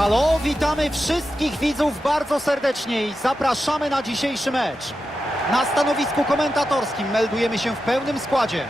Halo, witamy wszystkich widzów bardzo serdecznie i zapraszamy na dzisiejszy mecz. Na stanowisku komentatorskim meldujemy się w pełnym składzie.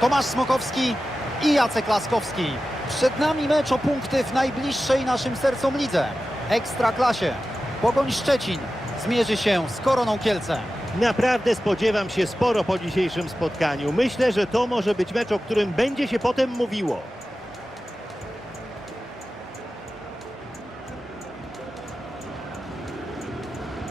Tomasz Smokowski i Jacek Laskowski. Przed nami mecz o punkty w najbliższej naszym sercom lidze. Ekstraklasie. Pogoń Szczecin zmierzy się z Koroną Kielce. Naprawdę spodziewam się sporo po dzisiejszym spotkaniu. Myślę, że to może być mecz, o którym będzie się potem mówiło.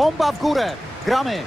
Bomba w górę. Gramy.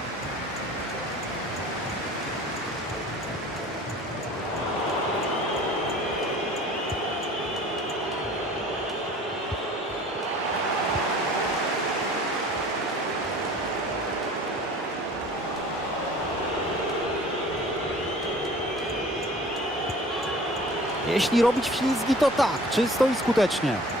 Jeśli robić ślizgi, to tak, czysto i skutecznie.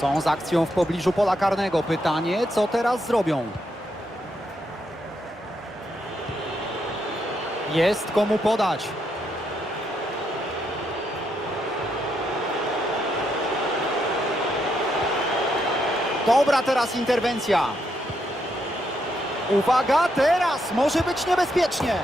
Są z akcją w pobliżu pola karnego. Pytanie, co teraz zrobią? Jest komu podać. Dobra teraz interwencja. Uwaga, teraz może być niebezpiecznie.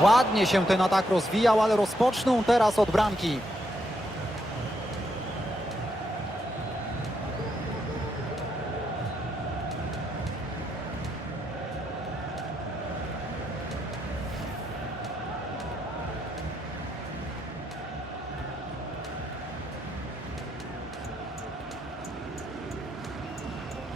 Ładnie się ten atak rozwijał, ale rozpoczną teraz od bramki.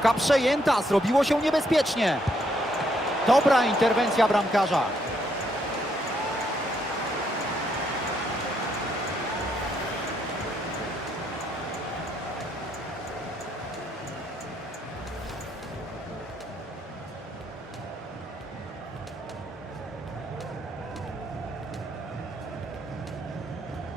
Piłka przejęta, zrobiło się niebezpiecznie. Dobra interwencja bramkarza.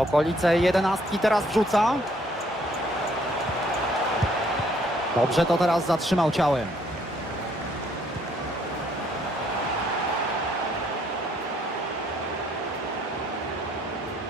Okolice jedenastki teraz wrzuca. Dobrze to teraz zatrzymał ciałem.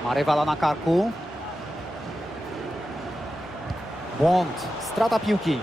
Ma rywala na karku. Błąd, strata piłki.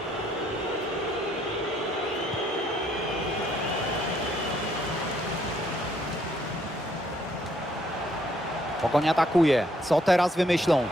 Pogoń atakuje. Co teraz wymyślą?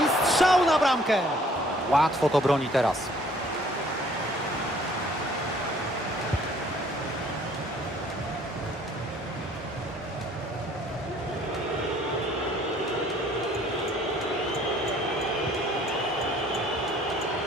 I strzał na bramkę. Łatwo to broni teraz.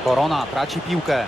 Korona traci piłkę.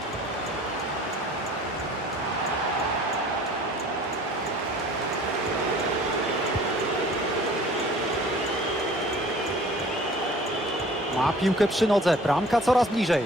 Ma piłkę przy nodze, bramka coraz bliżej.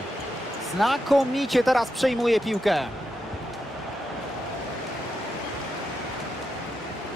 Znakomicie teraz przejmuje piłkę.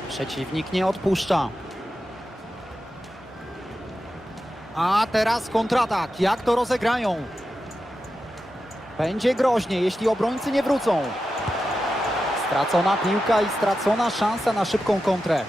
Przeciwnik nie odpuszcza. A teraz kontratak. Jak to rozegrają? Będzie groźnie, jeśli obrońcy nie wrócą. Stracona piłka i stracona szansa na szybką kontrę.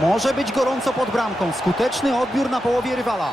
Może być gorąco pod bramką. Skuteczny odbiór na połowie rywala.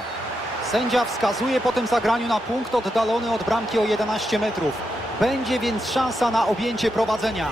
Sędzia wskazuje po tym zagraniu na punkt oddalony od bramki o 11 metrów. Będzie więc szansa na objęcie prowadzenia.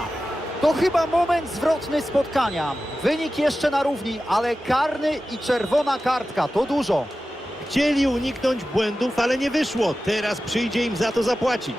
To chyba moment zwrotny spotkania. Wynik jeszcze na równi, ale karny i czerwona kartka to dużo. Chcieli uniknąć błędów, ale nie wyszło. Teraz przyjdzie im za to zapłacić.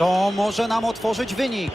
To może nam otworzyć wynik.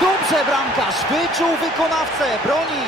Dobrze bramkarz, wyczuł wykonawcę, broni.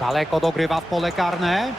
Daleko dogrywa w pole karne.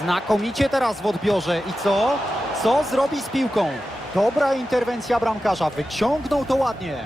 Znakomicie teraz w odbiorze. I co? Co zrobi z piłką? Dobra interwencja bramkarza. Wyciągnął to ładnie.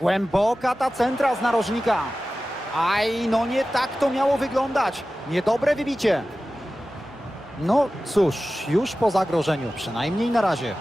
Głęboka ta centra z narożnika. Aj, no nie tak to miało wyglądać. Niedobre wybicie. No cóż, już po zagrożeniu, przynajmniej na razie.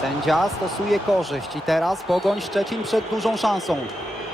Sędzia stosuje korzyść i teraz Pogoń Szczecin przed dużą szansą.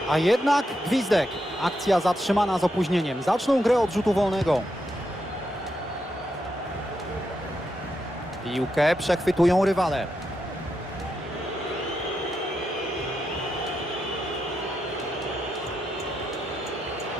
A jednak gwizdek. Akcja zatrzymana z opóźnieniem. Zaczną grę od rzutu wolnego. Piłkę przechwytują rywale.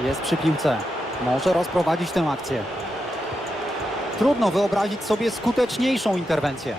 Jest przy piłce. Może rozprowadzić tę akcję. Trudno wyobrazić sobie skuteczniejszą interwencję.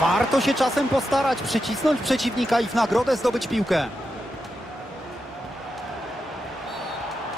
Warto się czasem postarać, przycisnąć przeciwnika i w nagrodę zdobyć piłkę.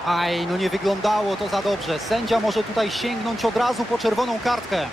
Aj, no nie wyglądało to za dobrze. Sędzia może tutaj sięgnąć od razu po czerwoną kartkę.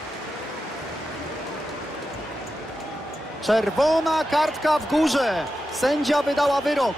Czerwona kartka w górze. Sędzia wydała wyrok.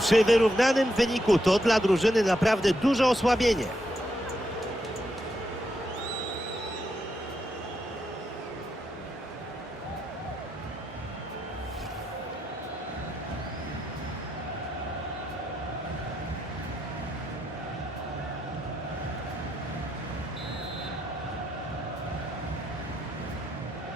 Przy wyrównanym wyniku to dla drużyny naprawdę duże osłabienie.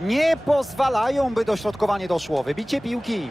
Nie pozwalają, by dośrodkowanie doszło. Wybicie piłki.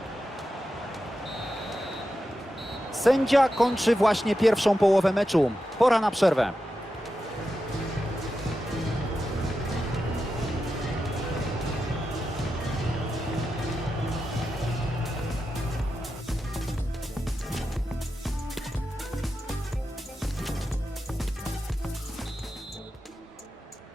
Sędzia kończy właśnie pierwszą połowę meczu. Pora na przerwę.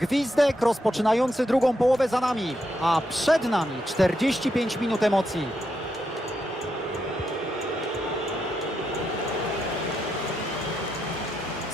Gwizdek rozpoczynający drugą połowę za nami, a przed nami 45 minut emocji.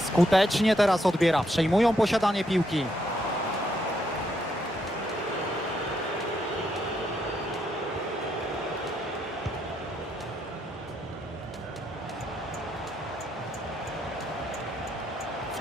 Skutecznie teraz odbiera, przejmują posiadanie piłki.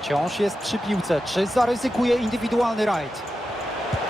Wciąż jest przy piłce. Czy zaryzykuje indywidualny rajd?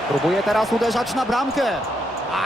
Próbuje teraz uderzać na bramkę.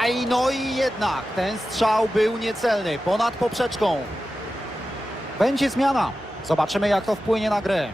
Aj, no i jednak ten strzał był niecelny, ponad poprzeczką. Będzie zmiana. Zobaczymy, jak to wpłynie na grę.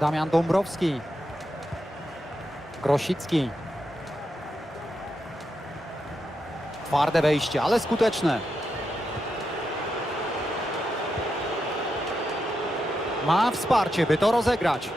Damian Dąbrowski. Grosicki. Twarde wejście, ale skuteczne. Ma wsparcie, by to rozegrać.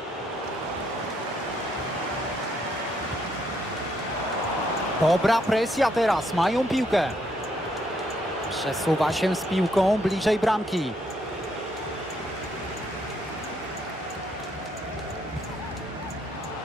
Dobra presja teraz, mają piłkę. Przesuwa się z piłką bliżej bramki.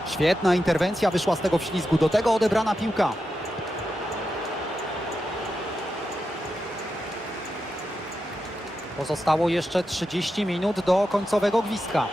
Świetna interwencja wyszła z tego wślizgu, do tego odebrana piłka. Pozostało jeszcze 30 minut do końcowego gwizdka.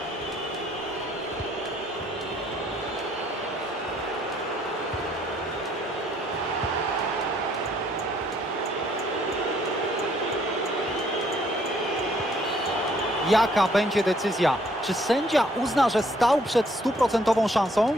Jaka będzie decyzja? Czy sędzia uzna, że stał przed stuprocentową szansą?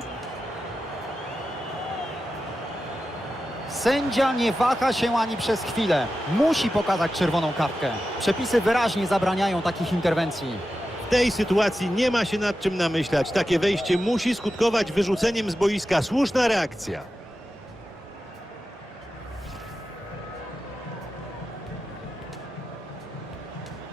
Sędzia nie waha się ani przez chwilę. Musi pokazać czerwoną kartkę. Przepisy wyraźnie zabraniają takich interwencji. W tej sytuacji nie ma się nad czym namyślać. Takie wejście musi skutkować wyrzuceniem z boiska. Słuszna reakcja.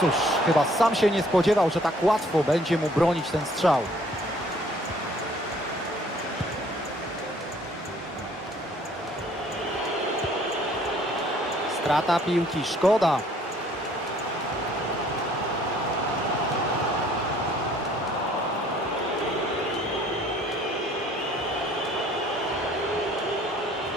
Cóż, chyba sam się nie spodziewał, że tak łatwo będzie mu bronić ten strzał. Strata piłki, szkoda.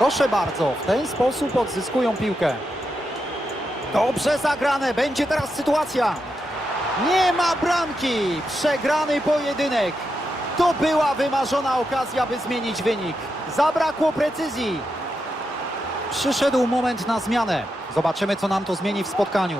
Proszę bardzo, w ten sposób odzyskują piłkę. Dobrze zagrane, będzie teraz sytuacja. Nie ma bramki, przegrany pojedynek. To była wymarzona okazja, by zmienić wynik. Zabrakło precyzji. Przyszedł moment na zmianę. Zobaczymy, co nam to zmieni w spotkaniu.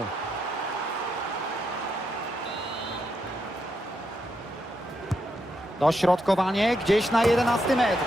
Dośrodkowanie gdzieś na 11 metr.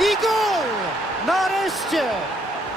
I gol! Nareszcie!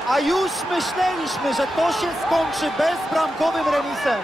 A już myśleliśmy, że to się skończy bezbramkowym remisem.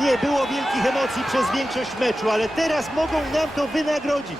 Nie było wielkich emocji przez większość meczu, ale teraz mogą nam to wynagrodzić.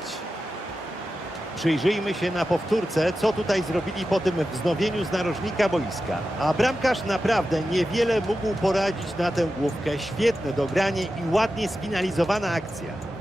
Przyjrzyjmy się na powtórce, co tutaj zrobili po tym wznowieniu z narożnika boiska. A bramkarz naprawdę niewiele mógł poradzić na tę główkę. Świetne dogranie i ładnie sfinalizowana akcja.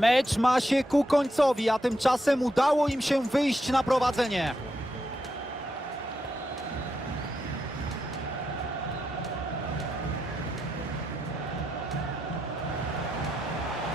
Mecz ma się ku końcowi, a tymczasem udało im się wyjść na prowadzenie.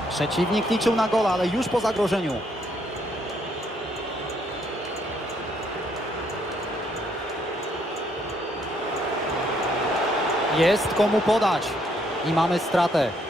Przeciwnik liczył na gola, ale już po zagrożeniu. Jest komu podać i mamy stratę.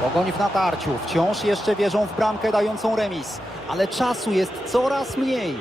Pogoń w natarciu, wciąż jeszcze wierzą w bramkę dającą remis, ale czasu jest coraz mniej.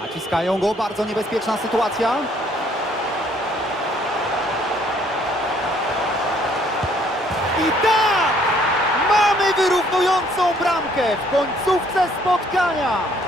Naciskają go, bardzo niebezpieczna sytuacja. I tak! Mamy wyrównującą bramkę w końcówce spotkania.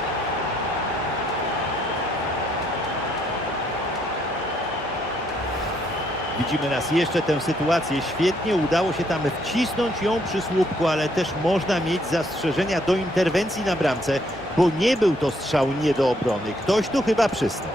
Widzimy raz jeszcze tę sytuację. Świetnie udało się tam wcisnąć ją przy słupku, ale też można mieć zastrzeżenia do interwencji na bramce, bo nie był to strzał nie do obrony. Ktoś tu chyba przysnął.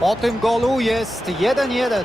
Po tym golu jest 1-1.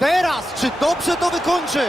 Teraz, czy dobrze to wykończy?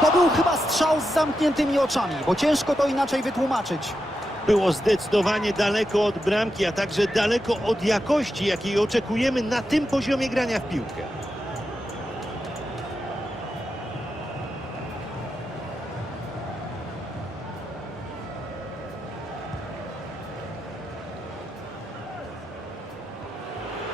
To był chyba strzał z zamkniętymi oczami, bo ciężko to inaczej wytłumaczyć. Było zdecydowanie daleko od bramki, a także daleko od jakości, jakiej oczekujemy na tym poziomie grania w piłkę.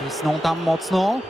Cisną tam mocno.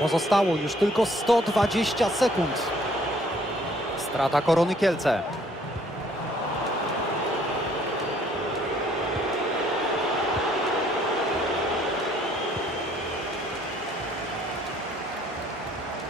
Pozostało już tylko 120 sekund. Strata Korony Kielce.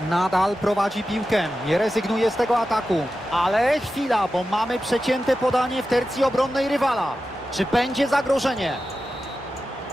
Nadal prowadzi piłkę, nie rezygnuje z tego ataku. Ale chwila, bo mamy przecięte podanie w tercji obronnej rywala. Czy będzie zagrożenie?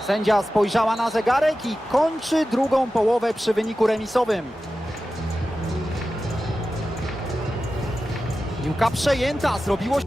Sędzia spojrzała na zegarek i kończy drugą połowę przy wyniku remisowym. Piłka przejęta, zrobiło się...